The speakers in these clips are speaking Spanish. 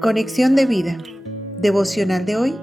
Conexión de vida. Devocional de hoy.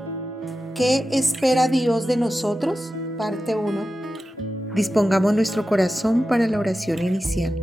¿Qué espera Dios de nosotros? Parte 1. Dispongamos nuestro corazón para la oración inicial.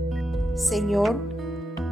Señor,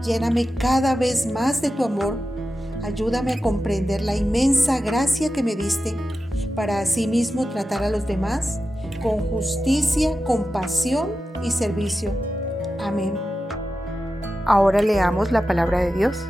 lléname cada vez más de tu amor. Ayúdame a comprender la inmensa gracia que me diste para asimismo tratar a los demás con justicia, compasión y servicio. Amén. Ahora leamos la palabra de Dios.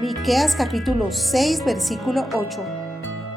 Miqueas capítulo 6 versículo 8.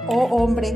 Oh hombre,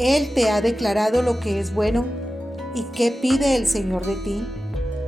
Él te ha declarado lo que es bueno. ¿Y qué pide el Señor de ti?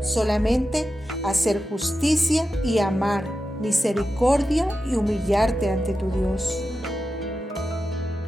Solamente hacer justicia y amar, misericordia y humillarte ante tu Dios.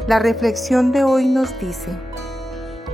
La reflexión de hoy nos dice,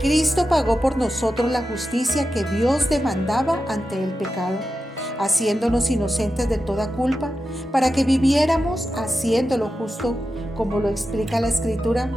Cristo pagó por nosotros la justicia que Dios demandaba ante el pecado haciéndonos inocentes de toda culpa, para que viviéramos haciendo lo justo, como lo explica la Escritura.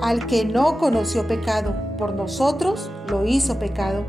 Al que no conoció pecado, por nosotros lo hizo pecado,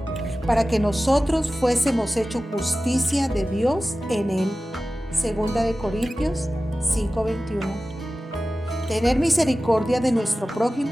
para que nosotros fuésemos hecho justicia de Dios en él. Segunda de Corintios 5:21. Tener misericordia de nuestro prójimo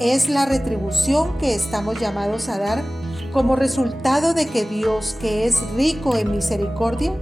es la retribución que estamos llamados a dar como resultado de que Dios, que es rico en misericordia,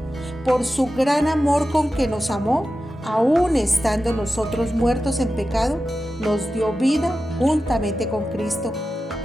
por su gran amor con que nos amó, aún estando nosotros muertos en pecado, nos dio vida juntamente con Cristo.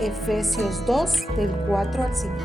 Efesios 2 del 4 al 5.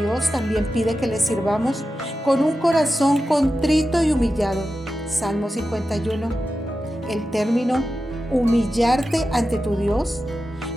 Dios también pide que le sirvamos con un corazón contrito y humillado. Salmo 51. El término humillarte ante tu Dios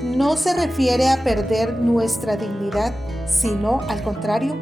no se refiere a perder nuestra dignidad, sino al contrario.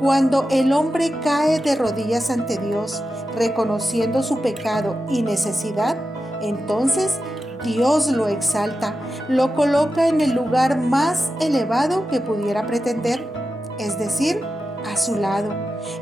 Cuando el hombre cae de rodillas ante Dios, reconociendo su pecado y necesidad, entonces Dios lo exalta, lo coloca en el lugar más elevado que pudiera pretender, es decir, a su lado,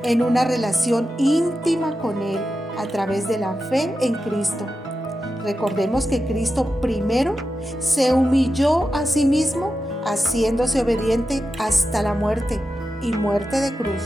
en una relación íntima con Él a través de la fe en Cristo. Recordemos que Cristo primero se humilló a sí mismo haciéndose obediente hasta la muerte y muerte de cruz.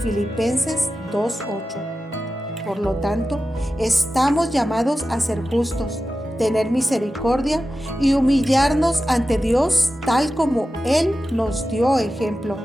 Filipenses 2.8. Por lo tanto, estamos llamados a ser justos, tener misericordia y humillarnos ante Dios tal como Él nos dio ejemplo.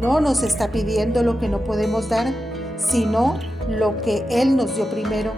No nos está pidiendo lo que no podemos dar, sino lo que Él nos dio primero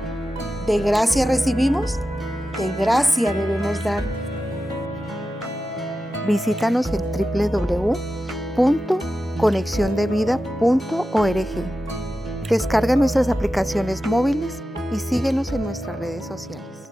de gracia recibimos, de gracia debemos dar. Visítanos en www.conexiondevida.org. Descarga nuestras aplicaciones móviles y síguenos en nuestras redes sociales.